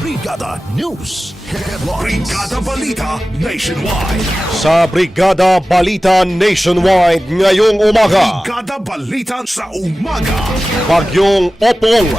Brigada News Headlines. Brigada Balita Nationwide. Sa Brigada Balita Nationwide ngayong umaga, Brigada Balita sa umaga. Bagyong Opong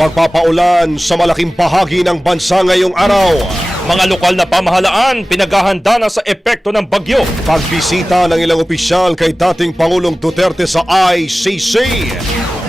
magpapaulan sa malaking bahagi ng bansa ngayong araw. Mga lokal na pamahalaan pinaghahanda na sa epekto ng bagyo. Pagbisita ng ilang opisyal kay dating Pangulong Duterte sa ICC,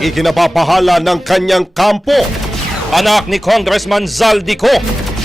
ikinapapahala ng kanyang kampo. Anak ni Congressman Zaldico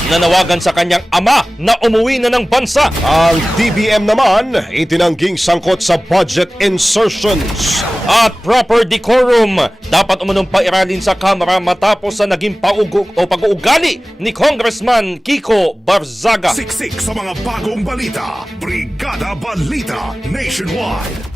nanawagan sa kanyang ama na umuwi na ng bansa. Ang DBM naman itinangging sangkot sa budget insertions. At proper decorum dapat umunong pairalin sa Kamara matapos sa naging paugo o pag-uugali ni Congressman Kiko Barzaga. Siksik sa mga bagong balita. Brigada Balita Nationwide.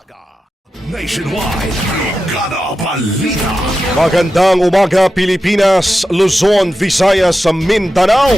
Nationwide. Brigada Balita. Magandang umaga Pilipinas, Luzon, Visayas, Mindanao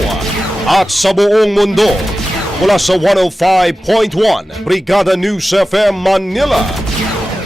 at sa buong mundo. Mula sa 105.1 Brigada News FM Manila.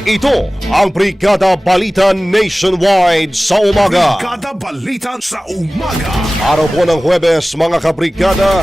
Ito ang Brigada Balita Nationwide sa umaga. Brigada Balita sa umaga. Araw po ng Huwebes mga kabrigada,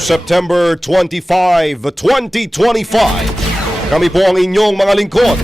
September 25, 2025. Kami po ang inyong mga lingkod.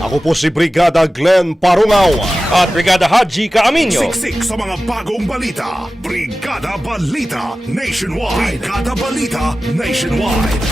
Ako po si Brigada Glenn Parungaw. At Brigada Haji Kaaminyo. Siksik sa mga bagong balita. Brigada Balita Nationwide. Brigada Balita Nationwide.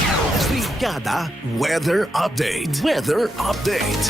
Brigada Weather Update. Weather Update.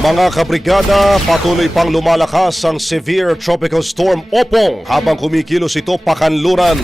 Mga kabrigada, patuloy pang lumalakas ang severe tropical storm Opong habang kumikilos ito pakanluran.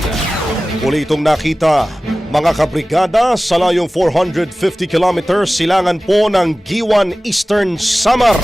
Uli itong nakita, mga kabrigada, sa layong 450 kilometers silangan po ng Giwan Eastern Samar.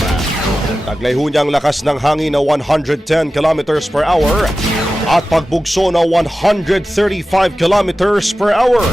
Taglay ho niyang lakas ng hangin na 110 kilometers per hour at pagbugso na 135 kilometers per hour.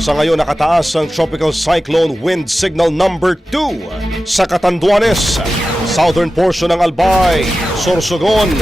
Sa ngayon nakataas ang Tropical Cyclone Wind Signal number 2 sa Catanduanes. Southern portion ng Albay, Sorsogon,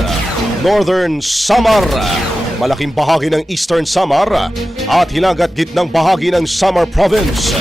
northern Samar, malaking bahagi ng eastern Samar at hilagat gitnang bahagi ng Samar Province.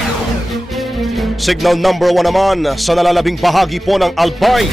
Signal number 1 naman sa nalalabing bahagi po ng Albay,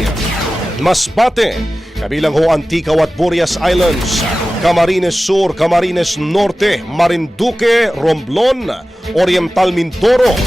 Masbate, kabilang ho Anticaw at Burias Islands, Camarines Sur, Camarines Norte, Marinduque, Romblon, Oriental Mindoro,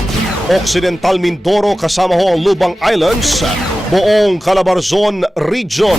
Occidental Mindoro kasama ho ang Lubang Islands, buong Calabarzon Region,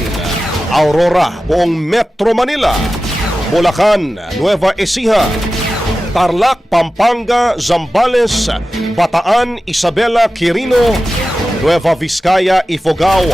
Aurora, buong Metro Manila, Bulacan, Nueva Ecija, Tarlac, Pampanga, Zambales, Bataan, Isabela, Quirino, Nueva Vizcaya, Ifugao,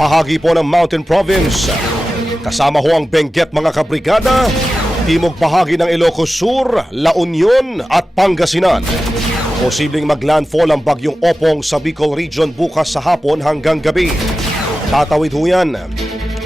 bahagi po ng Mountain Province. Kasama ho ang Benguet mga kabrigada, timog bahagi ng Ilocos Sur, La Union at Pangasinan. Posibleng maglandfall ang bagyong Opong sa Bicol Region bukas sa hapon hanggang gabi. Tatawid ho yan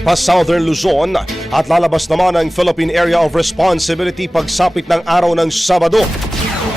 pa Southern Luzon at lalabas naman ang Philippine Area of Responsibility pagsapit ng araw ng Sabado.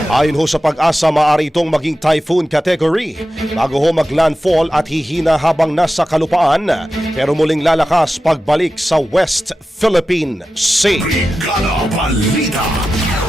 Ayon ho sa pag-asa, maaari itong maging typhoon category bago ho maglandfall at hihina habang nasa kalupaan pero muling lalakas pagbalik sa West Philippine Sea. Brigada Balita.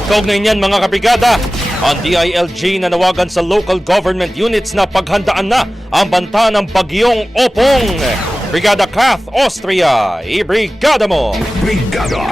Kaugnay niyan mga kabrigada, ang DILG nanawagan sa local government units na paghandaan na ang banta ng bagyong Opong. Brigada Kath Austria, ibrigada mo! Brigada.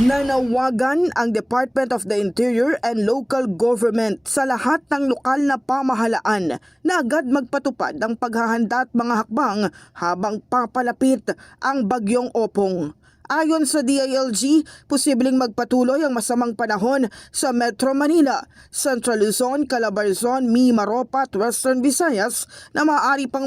Nanawagan ang Department of the Interior and Local Government sa lahat ng lokal na pamahalaan na agad magpatupad ng paghahanda at mga hakbang habang papalapit ang bagyong opong. Ayon sa DILG, posibleng magpatuloy ang masamang panahon sa Metro Manila, Central Luzon, Calabarzon, Mimaropa at Western Visayas na maaari pang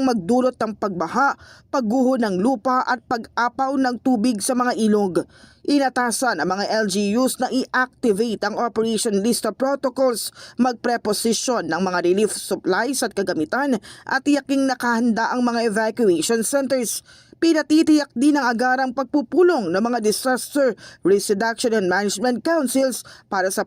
magdulot ng pagbaha, pagguho ng lupa at pag-apaw ng tubig sa mga ilog. Inatasan ang mga LGUs na i-activate ang Operation Lista Protocols, magpreposisyon ng mga relief supplies at kagamitan at tiyaking nakahanda ang mga evacuation centers. Pinatitiyak din ang agarang pagpupulong ng mga Disaster Risk Reduction and Management Councils para sa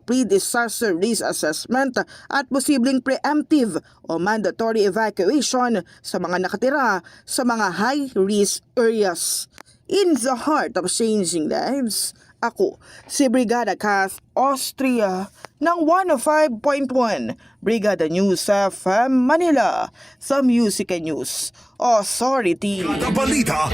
pre-disaster risk assessment at posibleng preemptive o mandatory evacuation sa mga nakatira sa mga high-risk areas. In the heart of changing lives, ako si Brigada Kath Austria ng 105.1 Brigada News FM Manila sa Music and News Authority. Balita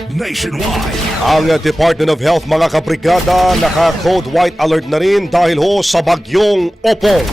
Nationwide. Ang Department of Health mga kabrigada naka-code white alert na rin dahil ho sa bagyong Opong.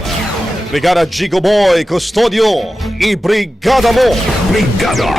Brigada Gigo Boy Custodio, ibrigada mo! Brigada.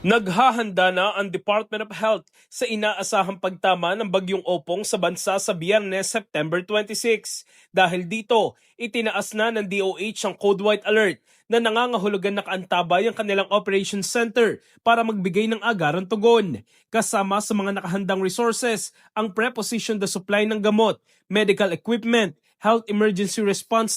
Naghahanda na ang Department of Health sa inaasahang pagtama ng bagyong opong sa bansa sa biyernes September 26. Dahil dito, itinaas na ng DOH ang Code White Alert na nangangahulugan na kaantabay ang kanilang Operation Center para magbigay ng agarang tugon. Kasama sa mga nakahandang resources ang preposition the supply ng gamot, medical equipment, Health Emergency Response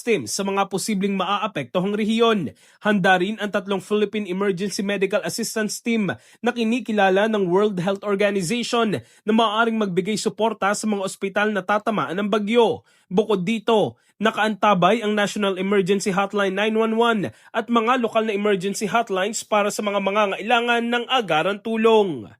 Team sa mga posibleng maaapektohang rehiyon. Handa rin ang tatlong Philippine Emergency Medical Assistance Team na kinikilala ng World Health Organization na maaaring magbigay suporta sa mga ospital na tatamaan ng bagyo. Bukod dito, nakaantabay ang National Emergency Hotline 911 at mga lokal na emergency hotlines para sa mga mangangailangan ng agarang tulong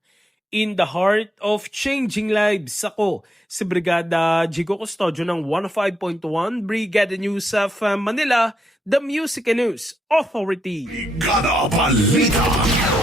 in the heart of changing lives. Ako, si Brigada Jigo Custodio ng 105.1 Brigada News of uh, Manila, the Music and News Authority. Brigada Balita.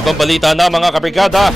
Ibang balita na mga kabrigada,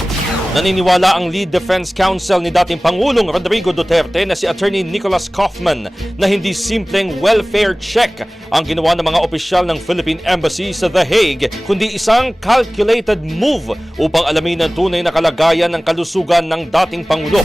naniniwala ang lead defense counsel ni dating Pangulong Rodrigo Duterte na si Attorney Nicholas Kaufman na hindi simpleng welfare check ang ginawa ng mga opisyal ng Philippine Embassy sa The Hague, kundi isang calculated move upang alamin ang tunay na kalagayan ng kalusugan ng dating Pangulo.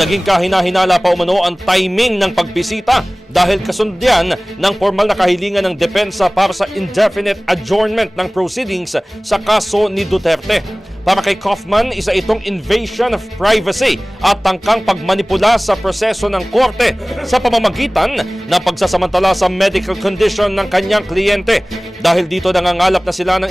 Naging kahina-hinala pa umano ang timing ng pagbisita dahil kasundian ng formal na kahilingan ng depensa para sa indefinite adjournment ng proceedings sa kaso ni Duterte. Para kay Kaufman, isa itong invasion of privacy at tangkang pagmanipula sa proseso ng korte sa pamamagitan ng pagsasamantala sa medical condition ng kanyang kliyente. Dahil dito nangangalap na sila ng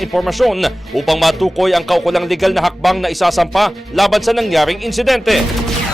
impormasyon upang matukoy ang kaukulang legal na hakbang na isasampa laban sa nangyaring insidente.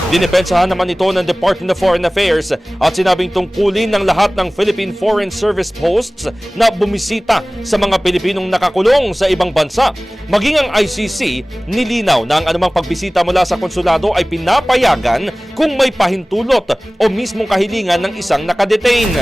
Dinipensahan naman ito ng Department of Foreign Affairs at sinabing tungkulin ng lahat ng Philippine Foreign Service posts na bumisita sa mga Pilipinong nakakulong sa ibang bansa. Maging ang ICC, nilinaw na ang anumang pagbisita mula sa konsulado ay pinapayagan kung may pahintulot o mismong kahilingan ng isang nakadetain.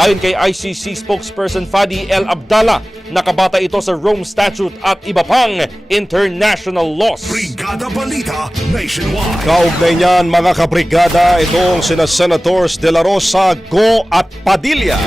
Ayon kay ICC spokesperson Fadi El Abdallah, nakabata ito sa Rome Statute at iba pang international laws. Brigada Balita Nationwide. Kaugnay niyan mga kabrigada, itong sina Senators De La Rosa, Go at Padilla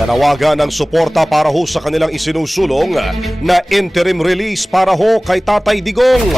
nanawagan ng suporta para ho sa kanilang isinusulong na interim release para ho kay Tatay Digong.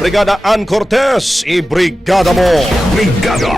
Brigada Ann Cortez, i-brigada mo! Brigada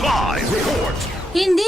Live Report. Hindi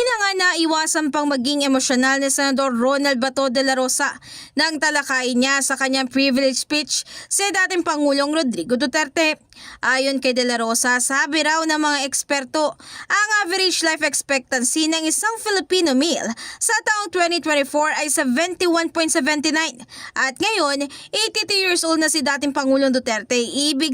naiwasan pang maging emosyonal ni Senador Ronald Bato de la Rosa nang talakayin niya sa kanyang privilege speech si dating Pangulong Rodrigo Duterte. Ayon kay de la Rosa, sabi raw ng mga eksperto, ang average life expectancy ng isang Filipino male sa taong 2024 ay 71.79 at ngayon 82 years old na si dating Pangulong Duterte. Ibig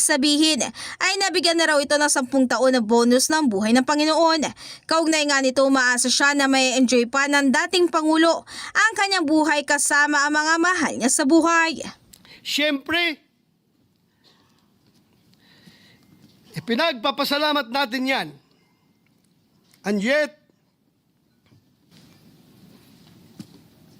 sabihin ay nabigyan na raw ito ng 10 taon na bonus ng buhay ng Panginoon. Kaugnay nga nito umaasa siya na may enjoy pa ng dating Pangulo ang kanyang buhay kasama ang mga mahal niya sa buhay. Siyempre, ipinagpapasalamat natin yan. And yet,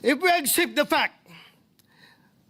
if we accept the fact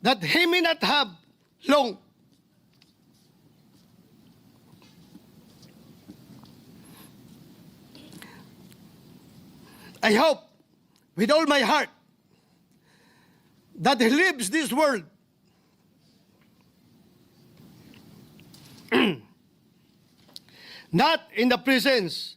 that he may not have long I hope with all my heart that he leaves this world not in the presence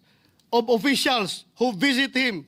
of officials who visit him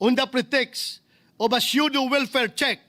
on the pretext of a pseudo welfare check,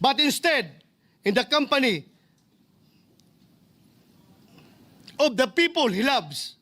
but instead in the company of the people he loves.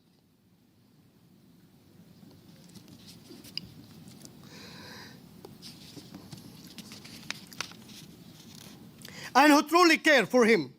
and who truly care for him.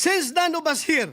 Since none of us here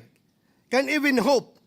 can even hope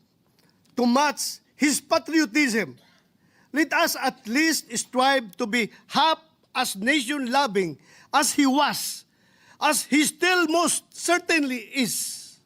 to match his patriotism, let us at least strive to be half as nation loving as he was, as he still most certainly is.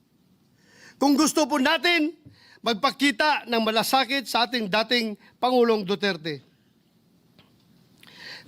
Kung gusto po natin magpakita ng malasakit sa ating dating Pangulong Duterte.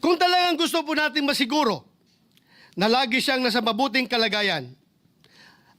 Kung talagang gusto po natin masiguro na lagi siyang nasa mabuting kalagayan.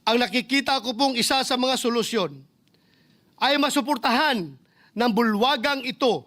Ang nakikita ko pong isa sa mga solusyon ay masuportahan ng bulwagang ito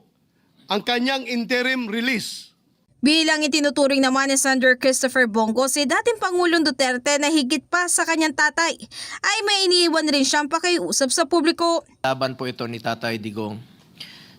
ang kanyang interim release. Bilang itinuturing naman ni Senator Christopher Bongo si dating Pangulong Duterte na higit pa sa kanyang tatay ay may iniiwan rin siyang pakiusap sa publiko. Laban po ito ni Tatay Digong.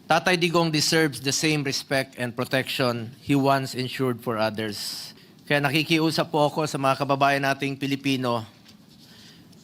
Tatay Digong deserves the same respect and protection he once ensured for others. Kaya nakikiusap po ako sa mga kababayan nating Pilipino.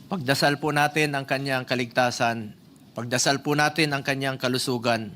Pagdasal po natin ang kanyang kaligtasan, pagdasal po natin ang kanyang kalusugan,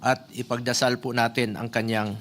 at ipagdasal po natin ang kanyang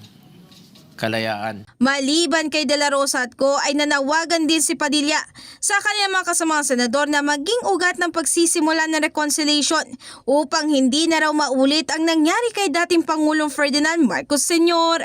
kalayaan. Maliban kay De La Rosa at ko ay nanawagan din si Padilla sa kanyang mga kasamang senador na maging ugat ng pagsisimula ng reconciliation upang hindi na raw maulit ang nangyari kay dating Pangulong Ferdinand Marcos Sr.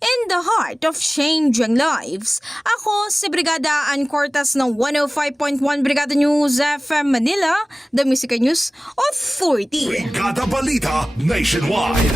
In the heart of changing lives, ako si Brigada Ann Cortas ng 105.1 Brigada News FM Manila, The Music News Authority. Brigada Balita Nationwide.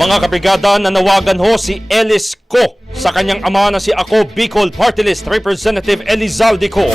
Mga kabrigada, nanawagan ho si Ellis Co sa kanyang ama na si Ako Bicol Party List Representative Elizalde Co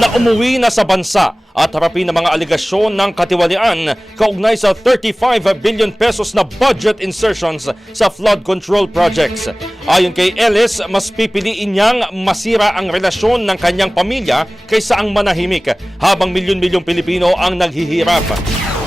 na umuwi na sa bansa at harapin ang mga aligasyon ng katiwalian kaugnay sa 35 billion pesos na budget insertions sa flood control projects. Ayon kay Ellis, mas pipiliin niyang masira ang relasyon ng kanyang pamilya kaysa ang manahimik habang milyon-milyong Pilipino ang naghihirap.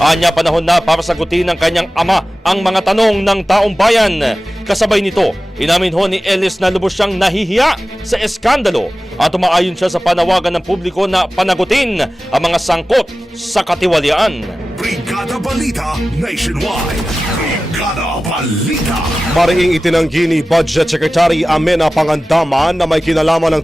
Anya panahon na para sagutin ng kanyang ama ang mga tanong ng taong bayan. Kasabay nito, inamin ho ni Ellis na lubos siyang nahihiya sa eskandalo at umaayon siya sa panawagan ng publiko na panagutin ang mga sangkot sa katiwalian. Brigada Balita Nationwide. Brigada Balita. Mariing itinanggi ni Budget Secretary Amena Pangandaman na may kinalaman ng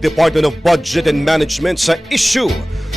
Department of Budget and Management sa issue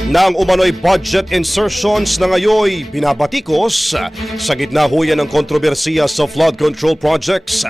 ng umano'y budget insertions na ngayoy binabatikos sa gitna ho yan ng kontrobersiya sa flood control projects.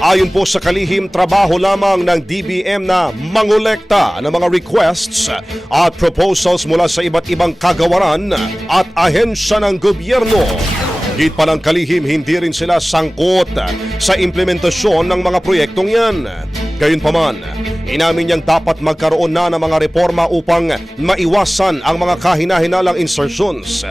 Ayon po sa kalihim, trabaho lamang ng DBM na mangolekta ng mga requests at proposals mula sa iba't ibang kagawaran at ahensya ng gobyerno. Git pa ng kalihim, hindi rin sila sangkot sa implementasyon ng mga proyektong yan. Gayunpaman, inamin niyang dapat magkaroon na ng mga reforma upang maiwasan ang mga kahinahinalang insertions.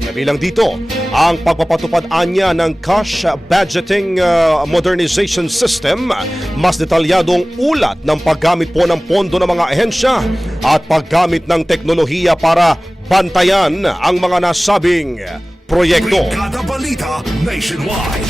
Kabilang dito, ang pagpapatupad anya ng cash budgeting uh, modernization system, mas detalyadong ulat ng paggamit po ng pondo ng mga ahensya at paggamit ng teknolohiya para bantayan ang mga nasabing proyekto. Brigada Balita Nationwide.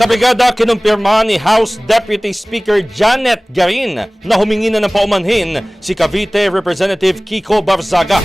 Kabrigada, kinumpirma ni House Deputy Speaker Janet Garin na humingi na ng paumanhin si Cavite Representative Kiko Barzaga.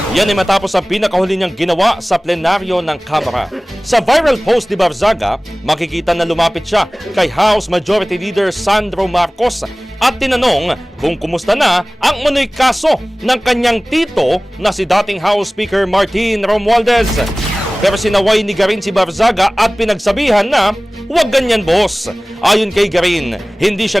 Yan ay matapos ang pinakahuli niyang ginawa sa plenaryo ng Kamara. Sa viral post ni Barzaga, makikita na lumapit siya kay House Majority Leader Sandro Marcos at tinanong kung kumusta na ang manoy kaso ng kanyang tito na si dating House Speaker Martin Romualdez. Pero sinaway ni Garin si Barzaga at pinagsabihan na huwag ganyan boss. Ayon kay Garin, hindi siya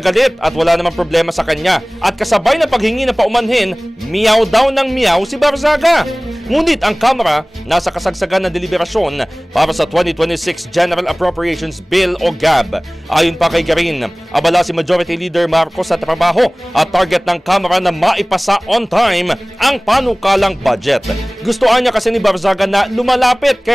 galit at wala namang problema sa kanya at kasabay na paghingi ng paumanhin, miyaw daw ng miyaw si Barzaga. Ngunit ang Kamara nasa kasagsagan ng deliberasyon para sa 2026 General Appropriations Bill o GAB. Ayon pa kay Garin, abala si Majority Leader Marcos sa trabaho at target ng Kamara na maipasa on time ang panukalang budget. Gustoan niya kasi ni Barzaga na lumalapit kay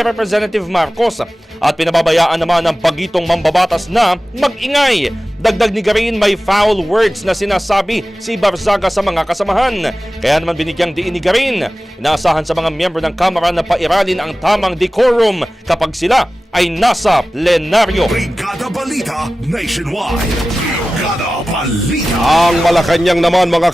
Representative Marcos at pinababayaan naman ng bagitong mambabatas na mag-ingay. Dagdag ni Garin may foul words na sinasabi si Barzaga sa mga kasamahan. Kaya naman binigyang diin ni Garin. Inaasahan sa mga miyembro ng Kamara na pairalin ang tamang decorum kapag sila ay nasa plenaryo. Brigada Balita Nationwide. Brigada Balita. Ang Malacanang naman mga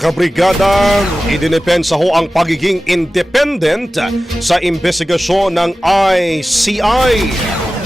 kabrigada, idinepensa ho ang pagiging independent sa investigasyon ng ICI.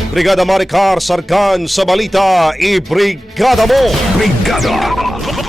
Brigada Maricar Sargan sa balita, i-brigada mo! Brigada.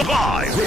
Live.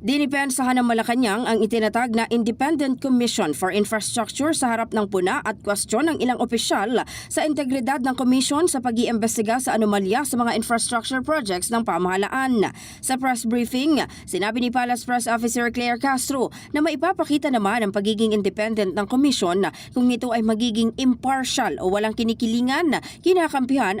Dinipensahan ng Malacanang ang itinatag na Independent Commission for Infrastructure sa harap ng puna at kwestiyon ng ilang opisyal sa integridad ng komisyon sa pag-iimbestiga sa anomalya sa mga infrastructure projects ng pamahalaan. Sa press briefing, sinabi ni Palace Press Officer Claire Castro na maipapakita naman ang pagiging independent ng komisyon kung ito ay magiging impartial o walang kinikilingan, kinakampihan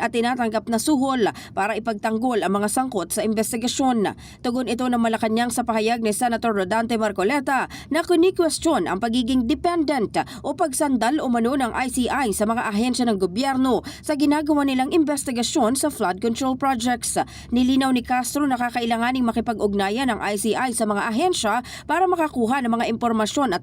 at tinatanggap na suhol para ipagtanggol ang mga sangkot sa investigasyon. Tugon ito ng Malacanang sa pahayag ni Senator Rodante Marcoleta na kuni-question ang pagiging dependent o pagsandal umano ng ICI sa mga ahensya ng gobyerno sa ginagawa nilang investigasyon sa flood control projects. Nilinaw ni Castro na kakailanganing makipag-ugnayan ng ICI sa mga ahensya para makakuha ng mga impormasyon at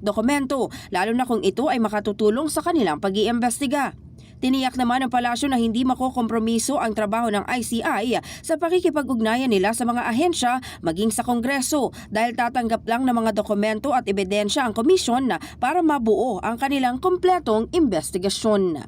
dokumento, lalo na kung ito ay makatutulong sa kanilang pag-iimbestiga. Tiniyak naman ng palasyo na hindi makokompromiso ang trabaho ng ICI sa pakikipag-ugnayan nila sa mga ahensya maging sa Kongreso dahil tatanggap lang ng mga dokumento at ebidensya ang komisyon para mabuo ang kanilang kompletong investigasyon.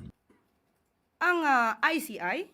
Ang ah, ICI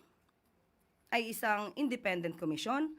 ay isang independent commission,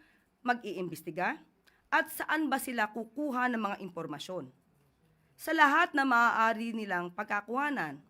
mag-iimbestiga, at saan ba sila kukuha ng mga impormasyon? Sa lahat na maaari nilang pagkakuhanan.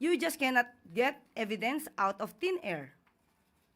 You just cannot get evidence out of thin air.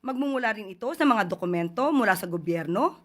Magmumula rin ito sa mga dokumento mula sa gobyerno.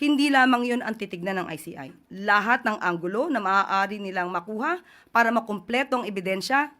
Hindi lamang yun ang titignan ng ICI. Lahat ng anggulo na maaari nilang makuha para makumpletong ebidensya,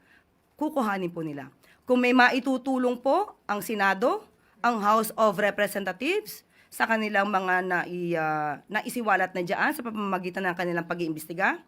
kukuhanin po nila. Kung may maitutulong po ang Senado, ang House of Representatives, sa kanilang mga nai, ah, naisiwalat na dyan sa pamamagitan ng kanilang pag-iimbestiga,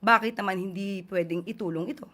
bakit naman hindi pwedeng itulong ito?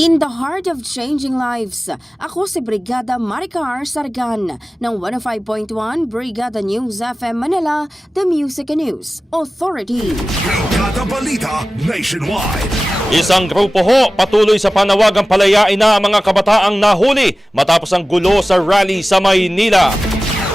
In the heart of changing lives, ako si Brigada Maricar Sargan ng 105.1 Brigada News FM Manila, The Music and News Authority. Brigada Balita Nationwide. Isang grupo ho patuloy sa panawagang palayain na ang mga kabataang nahuli matapos ang gulo sa rally sa Maynila.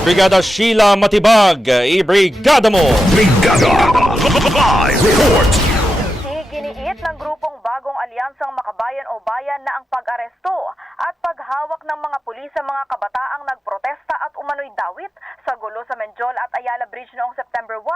Brigada Sheila Matibag, i-brigada mo! Brigada. Live report. Iginiit ng grupong bagong alyansang makabayan o bayan na ang pag-aresto at paghawak ng mga pulis sa mga kabataang nagprotesta protesta at umano'y dawit sa gulo sa Menjol at Ayala Bridge noong September 1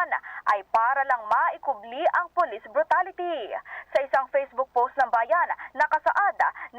ay para lang maikubli ang police brutality. Sa isang Facebook post ng bayan,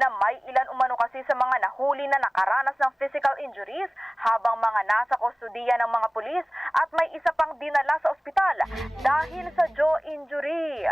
na may ilan umano kasi sa mga nahuli na nakaranas ng physical injuries habang mga nasa kustudiya ng mga pulis at may isa pang dinala sa ospital dahil sa jaw injury.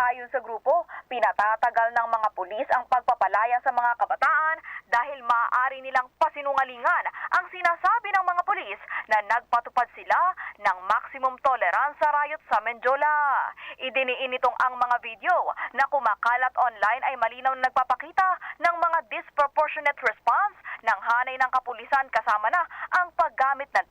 Ayon sa grupo, pinatatagal ng mga pulis ang pagpapalaya sa mga kabataan dahil maaari nilang pasinungalingan ang sinasabi ng mga pulis na nagpatupad sila ng maximum tolerance sa riot sa Menjola. Idiniin nitong ang mga video na kumakalat online ay malinaw na nagpapakita ng mga disproportionate response ng hanay ng kapulisan kasama na ang paggamit ng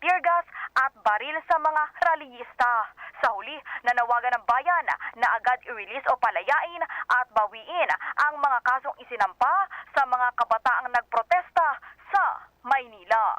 tear gas at baril sa mga rallyista. Sa huli, nanawagan ng bayan na agad i-release o palayain at bawiin ang mga kasong isinampa sa mga kabataang nagprotesta sa Maynila.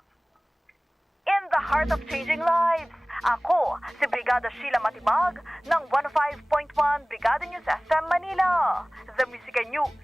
In the heart of changing lives, ako si Brigada Sheila Matibag ng 105.1 Brigada News FM Manila. The Music News.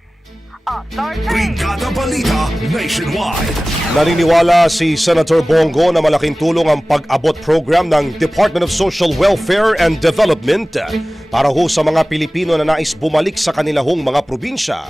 Brigada Balita Nationwide. Naniniwala si Senator Bongo na malaking tulong ang pag-abot program ng Department of Social Welfare and Development para ho sa mga Pilipino na nais bumalik sa kanilahong mga probinsya.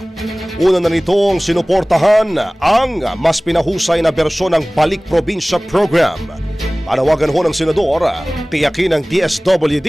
Una na nitong sinuportahan ang mas pinahusay na bersyon ng Balik Probinsya Program. Panawagan ho ng Senador, tiyakin ng DSWD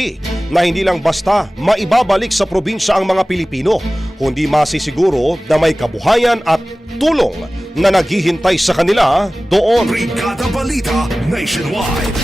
na hindi lang basta maibabalik sa probinsya ang mga Pilipino, kundi masisiguro na may kabuhayan at tulong na naghihintay sa kanila doon. Brigada Balita Nationwide.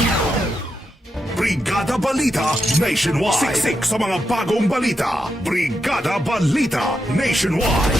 Brigada Balita Nationwide. Siksik sa mga bagong balita. Brigada Balita Nationwide.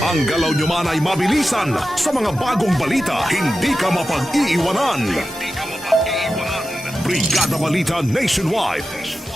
Ang galaw nyo man ay mabilisan sa mga bagong balita. Hindi ka mapag-iiwanan. Hindi ka mapag-iiwanan. Brigada Balita Nationwide.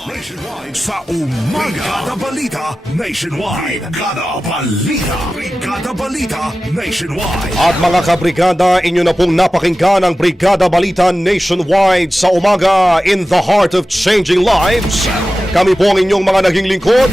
Nationwide sa umaga. Brigada Balita Nationwide. Brigada Balita. Brigada Balita Nationwide. At mga kabrigada, inyo na pong napakinggan ang Brigada Balita Nationwide sa umaga in the heart of changing lives. Kami po ang inyong mga naging lingkod.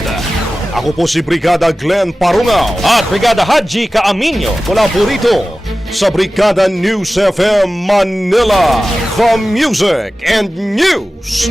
Ako po si Brigada Glenn Parungaw. At Brigada Haji Kaaminyo. Mula po rito sa Brigada News FM Manila, the Music and News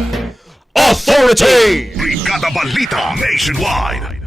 Authority. Brigada Balita Nationwide.